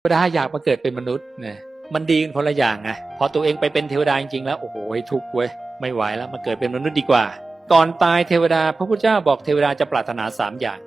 เทวดาอยากมาเกิดเป็นมนุษย์นะมันดีกันคนละอย่างไงพอตัวเองไปเป็นเทวดาจริงๆแล้วโอ้โหทุกข์เว้ยไม่ไหวแล้วมาเกิดเป็นมนุษย์ดีกว่า ก่อนตายเทวดา พระพุทธเจ้าบอกเทวดาจะปรารถนาสามอย่าง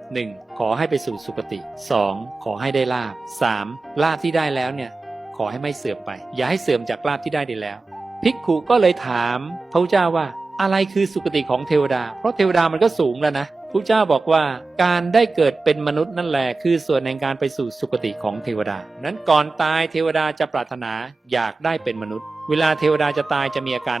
หนึ่งขอให้ไปสู่สุคติสองขอให้ได้ลาบสามลาบที่ได้แล้วเนี่ย ขอให้ไม่เสื่อมไป อย่าให้เสื่อมจากลาบที่ได้ดีแล้ว ภิกขุก็เลยถามพระพุทธเจ้าว่า อะไรคือสุคติของเทวดา เพราะเทวดามันก็สูงแล้วนะ พระเจ้าบอกว่าการได้เกิดเป็นมนุษย์นั่นแหละคือส่วนในการไปสู่สุคติของเทวดา นั้นก่อนตายเทวดาจะปรารถนาอยากได้เป็นมนุษย์ เวลาเทวดาจะตายจะมีอาการ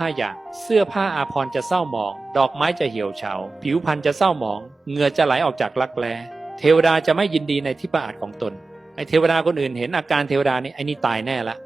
5อย่าง เสื้อผ้าอาภรณ์จะเศร้าหมอง ดอกไม้จะเหี่ยวเฉา ผิวพรรณจะเศร้าหมอง เหงื่อจะไหลออกจากรักแร้เทวดาจะไม่ยินดีในที่ประอาจของตน ไอเทวดาคนอื่นเห็นอาการเทวดานี่ไอนี่ตายแน่ละ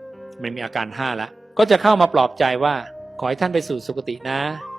มันมีอาการห้าละ ก็จะเข้ามาปลอบใจว่า ขอให้ท่านไปสู่สุคตินะ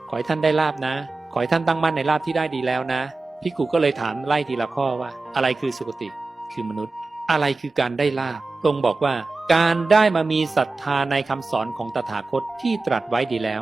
ขอให้ท่านได้ลาบนะ ขอให้ท่านตั้งมั่นในลาบที่ได้ดีแล้วนะพิกุก็เลยถามไล่ทีละข้อว่า อะไรคือสุคติคือมนุษย์ อะไรคือการได้ลาบทรงบอกว่า การได้มามีศรัทธาในคำสอนของตถาคตที่ตรัสไว้ดีแล้ว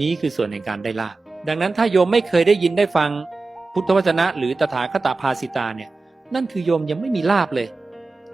นี้คือส่วนในการได้ลาบดังนั้นถ้าโยมไม่เคยได้ยินได้ฟังพุทธวจนะ หรือตถาคตภาสิตาเนี่ยนั่นคือโยมยังไม่มีลาบเลย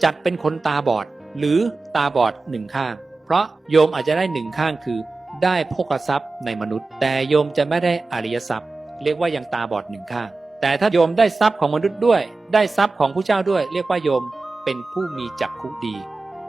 จัดเป็นคนตาบอดหรือตาบอดหนึ่งข้าง เพราะโยมอาจจะได้หนึ่งข้างคือ ได้โภคทรัพย์ในมนุษย์ แต่โยมจะไม่ได้อริยทรัพย์ เรียกว่ายังตาบอดหนึ่งข้างแต่ถ้าโยมได้ทรัพย์ของมนุษย์ด้วย ได้ทรัพย์ของผู้เจ้าด้วย เรียกว่าโยมเป็นผู้มีจักขุดี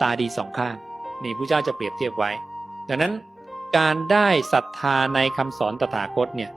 ตาดีสองข้างนี่ผู้เจ้าจะเปรียบเทียบไว้ ดังนั้นการได้ศรัทธาในคำสอนตถาคตเนี่ย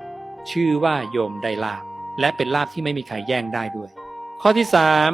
ชื่อว่าโยมได้ลาบและเป็นลาบที่ไม่มีใครแย่งได้ด้วย ข้อที่สาม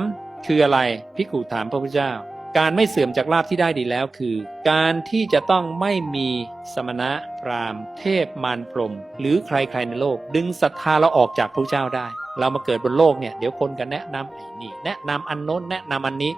คืออะไรพิกูถามพระพุทธเจ้า การไม่เสื่อมจากลาบที่ได้ดีแล้วคือ การที่จะต้องไม่มีสมณะพราหมณ์ เทพมารพรหมหรือใครๆในโลก ดึงศรัทธาเราออกจากพระเจ้าได้ เรามาเกิดบนโลกเนี่ยเดี๋ยวคนกันแนะนำไอ้นี่แนะนำอันโน้นแนะนำอันนี้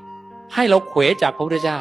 ให้เราเขวจากพระพุทธเจ้า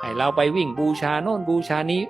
ให้เราไปวิ่งบูชาโน่นบูชานี้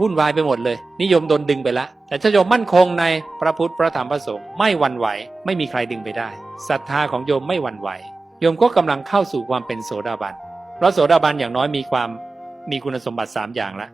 วุ่นวายไปหมดเลย นิยมโดนดึงไปละ แต่ถ้าโยมมั่นคงในพระพุทธพระธรรมพระสงฆ์ไม่หวั่นไหว ไม่มีใครดึงไปได้ศรัทธาของโยมไม่หวั่นไหวโยมก็กำลังเข้าสู่ความเป็นโสดาบัน พระโสดาบันอย่างน้อยมีความมีคุณสมบัติ 3 อย่างละ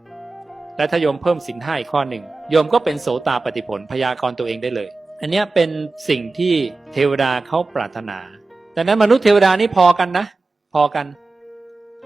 และถ้าโยมเพิ่มสินห้าอีกข้อหนึ่งโยมก็เป็นโสตาปฏิผลพยากรตัวเองได้เลย อันนี้เป็นสิ่งที่เทวดาเขาปรารถนาดังนั้นมนุษย์เทวดานี่พอกันนะ พอกัน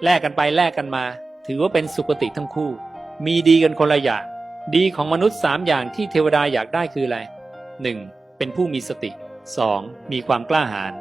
แลกกันไปแลกกันมา ถือว่าเป็นสุคติทั้งคู่ มีดีกันคนละอย่างดีของมนุษย์ 3 อย่างที่เทวดาอยากได้คืออะไร 1. เป็นผู้มีสติ 2. มีความกล้าหาญ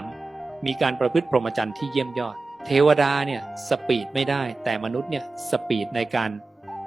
3. มีการประพฤติพรหมจรรย์ที่เยี่ยมยอด เทวดาเนี่ยสปีดไม่ได้ แต่มนุษย์เนี่ยสปีดในการ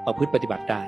ประพฤติปฏิบัติได้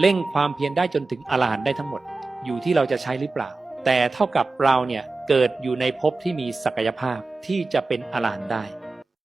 เร่งความเพียรได้จนถึงอรหันต์ได้ทั้งหมด อยู่ที่เราจะใช้หรือเปล่า แต่เท่ากับเราเนี่ยเกิดอยู่ในภพที่มีศักยภาพที่จะเป็นอรหันต์ได้